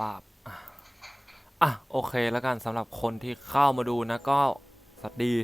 ปาบอะโอเคแล้วกันสำหรับคนที่เข้ามาดูนะก็สวัสดี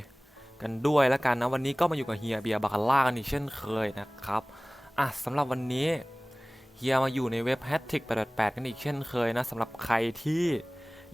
กันด้วยแล้วกันนะวันนี้ก็มาอยู่กับเฮียเบียร์บาคาร่ากันอีกเช่นเคยนะครับอะสำหรับวันนี้เฮียมาอยู่ในเว็บ h a t t r i c 888กันอีกเช่นเคยนะสำหรับใครที่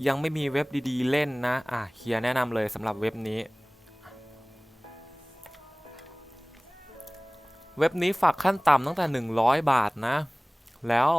ยังไม่มีเว็บดีๆ เล่นนะอะเฮียแนะนำเลยสำหรับเว็บนี้ เว็บนี้ฝากขั้นต่ำตั้งแต่ 100 บาทนะ แล้ว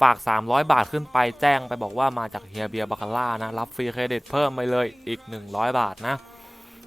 ฝาก 300 บาทขึ้นไปแจ้งไปบอกว่ามาจากเฮียเบียบาคาร่านะ รับฟรีเครดิตเพิ่มไปเลยอีก 100 บาทนะ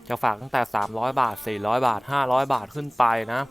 จะฝากตั้งแต่ 300 บาท 400 บาท 500 บาทขึ้นไปนะ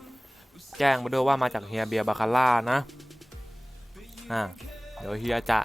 แจ้งมาด้วยว่ามาจากเฮียเบียบาคาร่านะอ่าเดี๋ยวเฮียจะ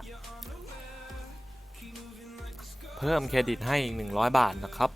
เพิ่มเครดิตให้อีก 100 บาทนะครับ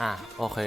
อ่าโอเค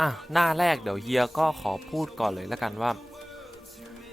อะหน้าแรกเดี๋ยวเฮียก็ขอพูดก่อนเลยแล้วกันว่า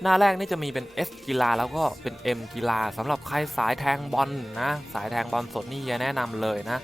หน้าแรกนี่จะมีเป็น S กีฬาแล้วก็เป็น M กีฬาสำหรับใครสายแทงบอลนะ สายแทงบอลสดนี่เฮียแนะนำเลยนะ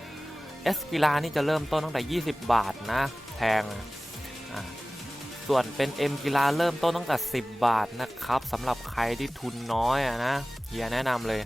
S กีฬานี่จะเริ่มต้นตั้งแต่ 20 บาทนะ แทงส่วนเป็น M กีฬาเริ่มต้นตั้งแต่ 10 บาทนะครับสำหรับใครที่ทุนน้อยอะนะเฮียแนะนำเลย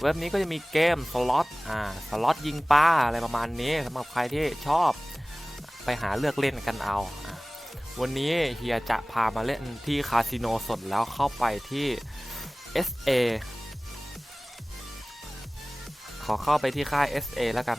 เว็บนี้ก็จะมีเกมสล็อตอสล็อตยิงป้าอะไรประมาณนี้สำหรับใครที่ชอบ ไปหาเลือกเล่นกันเอาวันนี้เฮียจะพามาเล่นที่คาสิโนสดแล้วเข้าไปที่ SA ขอเข้าไปที่ค่าย SA แล้วกัน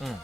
อืม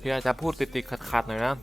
เฮียจะพูดติดๆขัดๆหน่อยนะ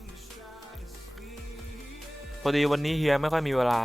พอดีวันนี้เฮียไม่ค่อยมีเวลา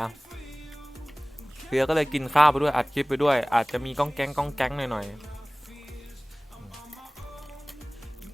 เฮียก็เลยกินข้าวไปด้วยอัดคลิปไปด้วย อาจจะมีก้องแก๊งก้องแก๊งหน่อยๆอืม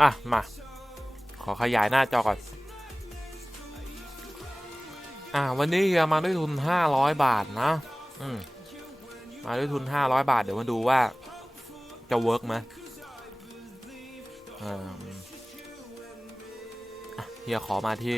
อะมา ขอขยายหน้าจอก่อนอะวันนี้เฮียมาด้วยทุน500บาทนะอืมมาด้วยทุน500บาทเดี๋ยวมาดูว่า จะเวิร์กไหมอ่าเฮียขอมาที่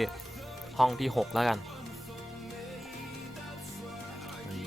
ห้องที่ 6 แล้วกัน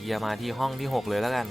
เฮียมาที่ห้องที่ 6 เลยแล้วกัน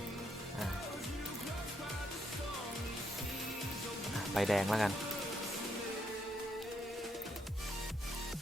ไปแดงแล้วกัน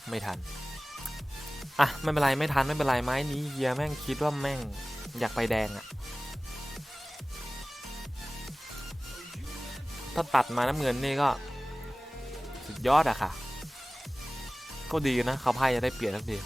ไม่ทัน อะ ไม่เป็นไร ไม่ทัน ไม่เป็นไรไม้นี้เฮียแม่งคิดว่าแม่งอยากไปแดงอะถ้าตัดมาน้ำเงินนี่ก็ สุดยอดอะค่ะ ก็ดีนะเขาไพ่จะได้เปลี่ยนทักที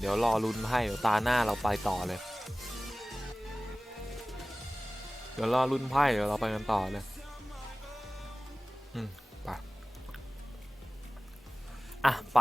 เดี๋ยวรอลุ้นไพ่เดี๋ยวตาหน้าเราไปต่อเลย เดี๋ยวรอลุ้นไพ่เดี๋ยวเราไปกันต่อเลยอืมไปอะไป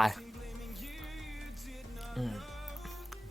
อืม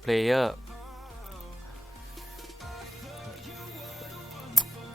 เพลเยอร์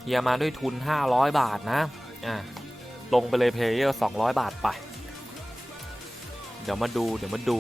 เฮียมาด้วยทุน 500 บาทนะ อะ ลงไปเลยเพลเยอร์200 บาทไป เดี๋ยวมาดู เดี๋ยวมาดู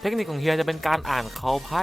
เทคนิคของเฮียจะเป็นการอ่านเขาไพ่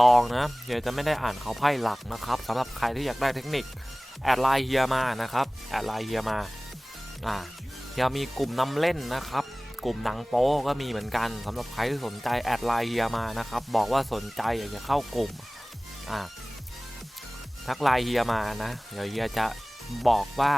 ลองนะเฮียจะไม่ได้อ่านเขาไพ่หลักนะครับสำหรับใครที่อยากได้เทคนิคแอดไลน์เฮียมานะครับแอดไลน์เฮียมาอ่าเฮียมีกลุ่มนำเล่นนะครับ กลุ่มหนังโป๊ก็มีเหมือนกันสำหรับใครที่สนใจแอดไลน์เฮียมานะครับบอกว่าสนใจอยากจะเข้ากลุ่มอ่าทักไลน์เฮียมานะเดี๋ยวเฮียจะบอกว่า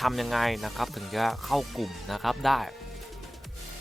ทำยังไงนะครับ ถึงจะเข้ากลุ่มนะครับได้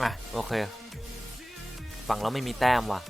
อะโอเค ฝั่งเราไม่มีแต้มว่ะ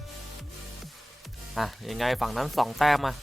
อะ ยังไงฝั่งนั้นสองแต้มมา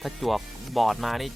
ถ้าจวบบอดมานี่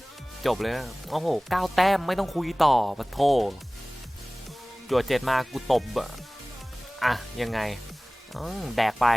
จบเลยนะโอ้โหเก้าแต้มไม่ต้องคุยต่อปะโทจวดเจ็ดมากูตบอะอะ ยังไงอแดกไป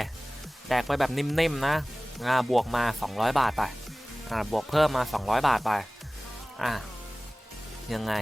แดกไปแบบนิ่มๆนะอ่าบวกมา 200 บาทไป อ่าบวกเพิ่มมา 200 บาทไป อ่ายังไง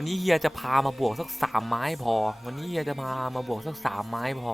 วันนี้เฮียจะพามาบวกสักสามไม้พอ วันนี้เฮียจะพามาบวกสักสามไม้พอ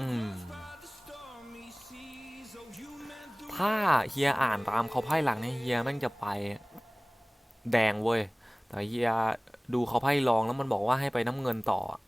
อืม ถ้าเฮียอ่านตามเขาไพ่หลังเนี่ยเฮียแม่งจะไปแดงเว้ย แต่เฮียดูเขาไพ่รองแล้วมันบอกว่าให้ไปน้ำเงินต่อ อะ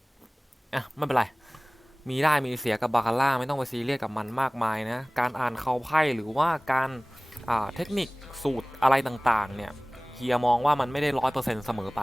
ไม่เป็นไร มีได้มีเสียกับบาคาร่าไม่ต้องไปซีเรียสกับมันมากมายนะ การอ่านเขาไพ่หรือว่าการเทคนิคสูตรอะไรต่างๆ เนี่ย เฮียมองว่ามันไม่ได้ร้อยเปอร์เซ็นต์เสมอไป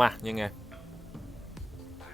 มายังไง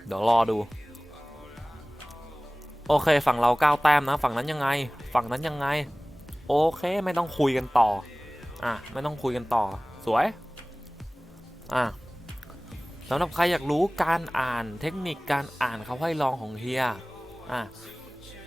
เดี๋ยวรอดู โอเคฝั่งเราก้าวแต้มนะ ฝั่งนั้นยังไง ฝั่งนั้นยังไง โอเคไม่ต้องคุยกันต่อ อะ ไม่ต้องคุยกันต่อ สวย อะสำหรับใครอยากรู้การอ่านเทคนิคการอ่านเขาให้ลองของเฮีย อะ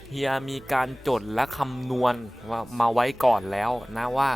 เฮียมีการจดและคำนวณว่ามาไว้ก่อนแล้วนะว่า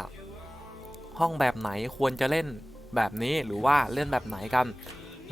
ห้องแบบไหนควรจะเล่นแบบนี้หรือว่าเล่นแบบไหนกัน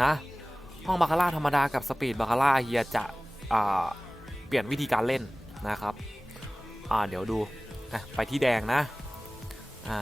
นะ ห้องบาคาร่าธรรมดากับสปีดบาคาร่าเฮียจะเปลี่ยนวิธีการเล่นนะครับอ่าเดี๋ยวดูนะไปที่แดงนะอ่า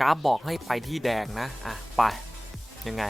กราฟบอกให้ไปที่แดงนะอะไปยังไง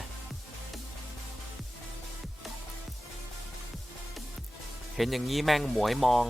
เห็นอย่างนี้แม่งหมวยมอง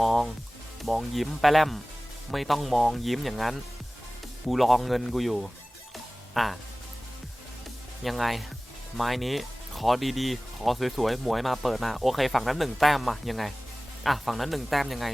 มอง มองยิ้มไปแลมไม่ต้องมองยิ้มอย่างนั้น กูรองเงินกูอยู่ อะ ยังไง ไม้นี้ขอดีๆ ขอสวยๆ หมวยมาเปิดมา โอเค ฝั่งนั้นหนึ่งแต้มมา ยังไง อะ ฝั่งนั้นหนึ่งแต้มยังไง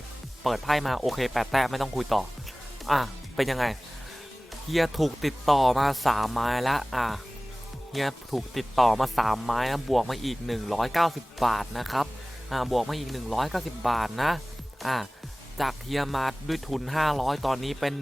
เปิดไพ่มาโอเคแปดแต้มไม่ต้องคุยต่อ อะ เป็นยังไง เฮียถูกติดต่อมาสามไม้แล้วอะ เฮียถูกติดต่อมาสามไม้นะบวกมาอีก 190 บาทนะครับ อ่าบวกมาอีก 190 บาทนะอ่าจากเฮียมาด้วยทุน 500 ตอนนี้เป็น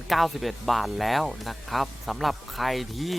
1,091 บาทแล้วนะครับสำหรับใครที่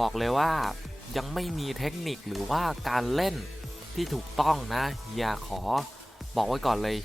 บอกเลยว่ายังไม่มีเทคนิคหรือว่าการเล่นที่ถูกต้องนะเฮียขอบอกไว้ก่อนเลย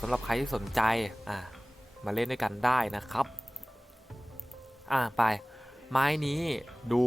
สำหรับใครที่สนใจอ่ามาเล่นด้วยกันได้นะครับ อ่าไป ไม้นี้ดู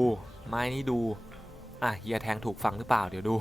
ไม้นี้ดู อะเฮียแทงถูกฝั่งหรือเปล่าเดี๋ยวดู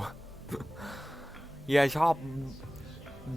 เฮียชอบ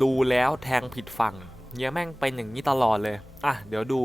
ดูแล้วแทงผิดฝั่งเฮียแม่งเป็นอย่างนี้ตลอดเลย อะ เดี๋ยวดู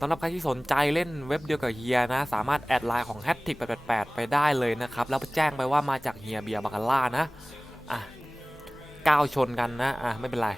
สำหรับใครที่สนใจเล่นเว็บเดียวกับเฮียนะ สามารถแอดไลน์ของ h a t t i c 888 ไปได้เลยนะครับ แล้วแจ้งไปว่ามาจากเฮียเบียร์บาคาร่านะ อะก้าวชนกันนะ อะ ไม่เป็นไร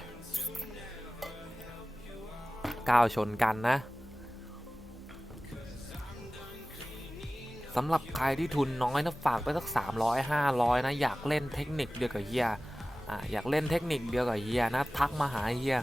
ก้าวชนกันนะสำหรับใครที่ทุนน้อยนะฝากไปสัก 300 500 นะ อยากเล่นเทคนิคเดียวกับเฮีย อะอยากเล่นเทคนิคเดียวกับเฮียนะทักมาหาเฮีย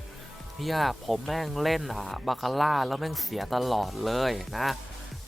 เฮียผมแม่งเล่นอะบาคาร่าแล้วแม่งเสียตลอดเลยนะ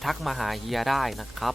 ทักมาหาเฮียได้นะครับ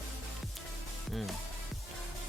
อืม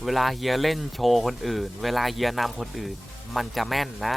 เวลาเฮียเล่นโชว์คนอื่น เวลาเฮียนำคนอื่น มันจะแม่นนะ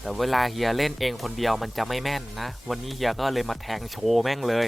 แต่เวลาเฮียเล่นเองคนเดียวมันจะไม่แม่นนะ วันนี้เฮียก็เลยมาแทงโชว์แม่งเลย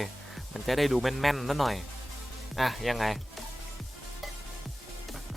มันจะได้ดูแม่นๆนิดหน่อยอะยังไง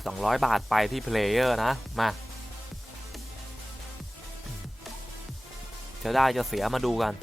200 บาทไปที่เพลเยอร์นะมา จะได้จะเสียมาดูกัน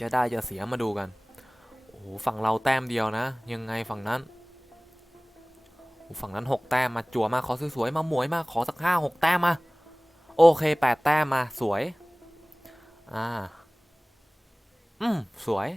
จะได้จะเสียมาดูกัน โอ้โหฝั่งเราแต้มเดียวนะ ยังไงฝั่งนั้น ฝั่งนั้น 6 แต้มมาจั่วมาขอสวยๆมาหมวยมาขอสักห้าหกแต้มมาโอเค 8 แต้มมาสวย อ่า อืมสวย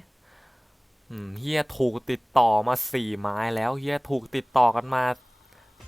อืมเฮียถูกติดต่อมาสี่ไม้แล้วเฮียถูกติดต่อกันมา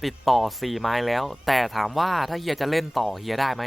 ติดต่อสี่ไม้แล้ว แต่ถามว่าถ้าเฮียจะเล่นต่อเฮียได้ไหม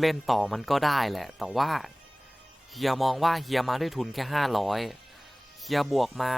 เล่นต่อมันก็ได้แหละ แต่ว่าเฮียมองว่าเฮียมาด้วยทุนแค่ 500เฮียบวกมา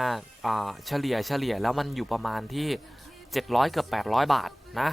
อ่าเฉลี่ยเฉลี่ยแล้วมันอยู่ประมาณที่ 700เกือบ800 บาทนะ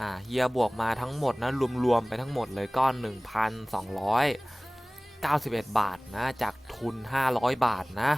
อ่าเฮียบวกมาทั้งหมดนะรวมๆไปทั้งหมดเลยก้อน 1,291 บาทนะจากทุน 500 บาทนะ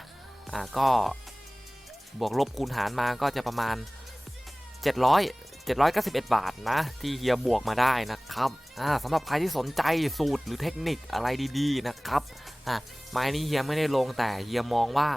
อ่าก็บวกลบคูณหารมาก็จะประมาณ 700 791 บาทนะ ที่เฮียบวกมาได้นะครับอ่าสำหรับใครที่สนใจสูตรหรือเทคนิคอะไรดีๆนะครับอ่าไม้นี้เฮียไม่ได้ลงแต่เฮียมองว่า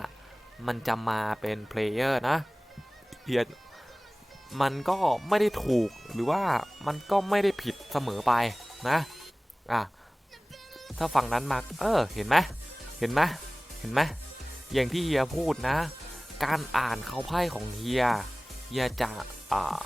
มันจะมาเป็นเพลเยอร์นะเฮียมันก็ไม่ได้ถูกหรือว่ามันก็ไม่ได้ผิดเสมอไปนะอะถ้าฝั่งนั้นมาเออเห็นไหมเห็นไหมเห็นไหมอย่างที่เฮียพูดนะ การอ่านเขาไพ่ของเฮียเฮียจะอ่า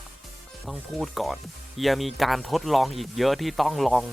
ต้องพูดก่อนเฮียมีการทดลองอีกเยอะที่ต้องลอง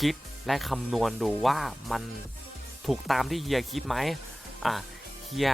คิดและคำนวณดูว่ามันถูกตามที่เฮียคิดไหมอะเฮีย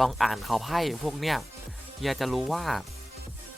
ลองอ่านเขาไพ่พวกเนี้ยเฮียจะรู้ว่า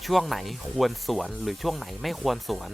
ช่วงไหนควรสวนหรือช่วงไหนไม่ควรสวน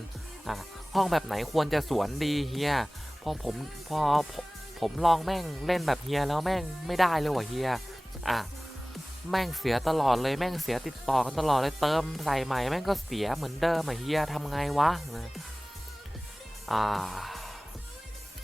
อะห้องแบบไหนควรจะสวนดีเฮียพอผมพอผมผมลองแม่งเล่นแบบเฮียแล้วแม่งไม่ได้เลยว่ะเฮียอะ แม่งเสียตลอดเลยแม่งเสียติดต่อกันตลอดเลยเติมใส่ใหม่แม่งก็เสียเหมือนเดิมอะเฮียทำไงวะนะอ่า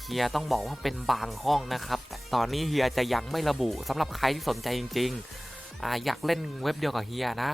เฮียต้องบอกว่าเป็นบางห้องนะครับ แต่ตอนนี้เฮียจะยังไม่ระบุสำหรับใครที่สนใจจริงๆอ่าอยากเล่นเว็บเดียวกับเฮียนะ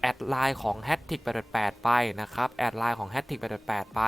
แอดไลน์ของ h a t t i c 888ไปนะครับแอดไลน์ของ h a t t i c 888ไป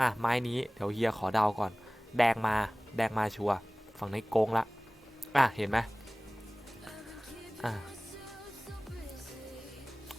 อะไม้นี้เดี๋ยวเฮียขอเดาก่อน แดงมาแดงมาชัวฝั่งนี้โกงละอะเห็นไหม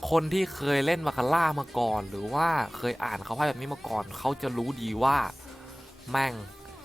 คนที่เคยเล่นมาคาร่ามาก่อน หรือว่าเคยอ่านเขาไพ่แบบนี้มาก่อน เขาจะรู้ดีว่า แม่ง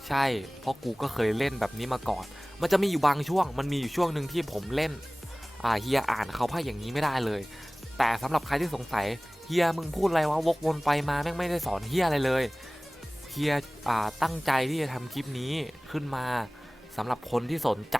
ใช่ เพราะกูก็เคยเล่นแบบนี้มาก่อน มันจะมีอยู่บางช่วง มันมีอยู่ช่วงหนึ่งที่ผมเล่น อ่าเฮียอ่านเขาไพ่อย่างนี้ไม่ได้เลย แต่สำหรับใครที่สงสัยเฮียมึงพูดอะไรวะวกวนไปมาแม่งไม่ได้สอนเฮียอะไรเลยเฮียอ่าตั้งใจที่จะทำคลิปนี้ขึ้นมาสำหรับคนที่สนใจ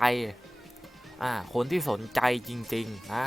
อ่าคนที่สนใจจริงๆนะ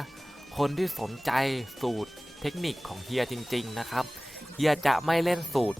คนที่สนใจสูตรเทคนิคของเฮียจริง ๆ นะครับเฮียจะไม่เล่นสูตร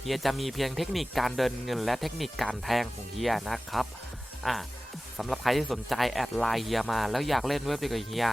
เฮียจะมีเพียงเทคนิคการเดินเงินและเทคนิคการแทงของเฮียนะครับอ่าสำหรับใครที่สนใจแอดไลน์เฮียมาแล้วอยากเล่นเว็บเดียวกับเฮีย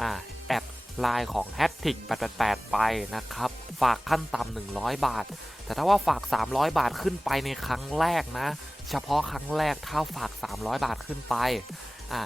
อ่าแอดไลน์ของ h a t t i c 888 ไปนะครับ ฝากขั้นต่ำ100 บาท แต่ถ้าว่าฝาก 300 บาทขึ้นไปในครั้งแรกนะ เฉพาะครั้งแรกถ้าฝาก 300 บาทขึ้นไป อะ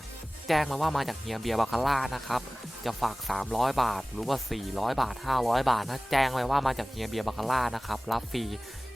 แจ้งมาว่ามาจากเฮียเบียบาคาร่านะครับ จะฝาก 300 บาท หรือว่า 400 บาท 500 บาทนะแจ้งไว้ว่ามาจากเฮียเบียบาคาร่านะครับ รับฟรี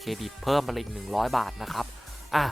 เครดิตเพิ่มไปอีก 100 บาทนะครับ อะ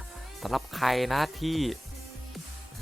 สำหรับใครนะที่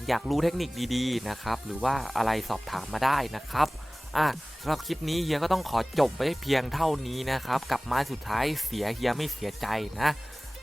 อยากรู้เทคนิคดีๆนะครับ หรือว่าอะไรสอบถามมาได้นะครับอะสำหรับคลิปนี้เฮียก็ต้องขอจบไว้เพียงเท่านี้นะครับ กับไม้สุดท้ายเสียเฮียไม่เสียใจนะ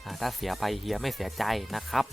ะถ้าเสียไปเฮียไม่เสียใจนะครับ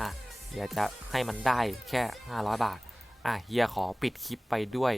อะ ฮียจะให้มันได้แค่ 500 บาท อะเฮียขอปิดคลิปไปด้วย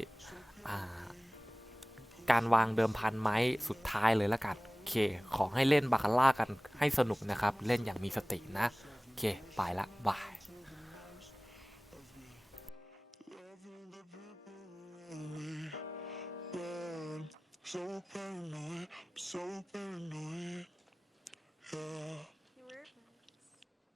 าการวางเดิมพันไม้สุดท้ายเลยละกันโอเค ขอให้เล่นบาคาร่ากันให้สนุกนะครับ เล่นอย่างมีสตินะ โอเค ไปละบาย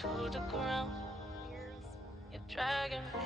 to the ground. You're dragging me.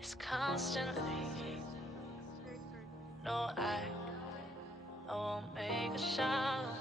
It's constantly. No, I, I won't make a sound.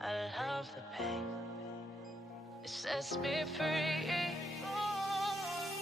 I love the pain. It sets me free.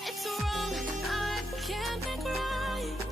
It's wrong, I can't make right.